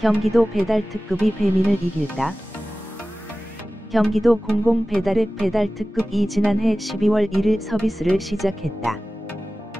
경기도 배달 특급이 배민을 이길다. 경기도 공공배달앱 배달 특급이 지난해 12월 1일 서비스를 시작했다.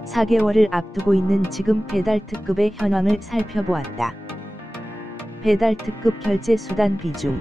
4개월을 앞두고 있는 지금 배달 특급의 현황을 살펴보았다. 배달 특급 결제 수단 비중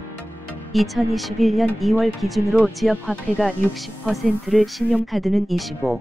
2021년 2월 기준으로 지역 화폐가 60%를 신용카드는 25,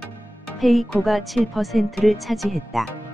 페이코가 7%를 차지했다.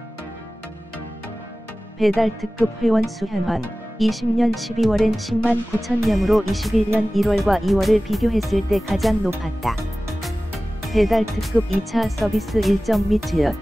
배달 특급 회원 수 현황 20년 12월엔 10만 9천 명으로 21년 1월과 2월을 비교했을 때 가장 높았다. 배달 특급 2차 서비스 일정 및 지역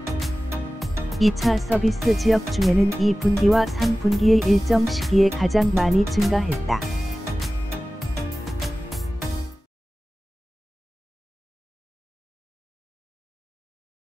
2차 서비스 지역 중에는 2분기와 3분기의 일정 시기에 가장 많이 증가했다.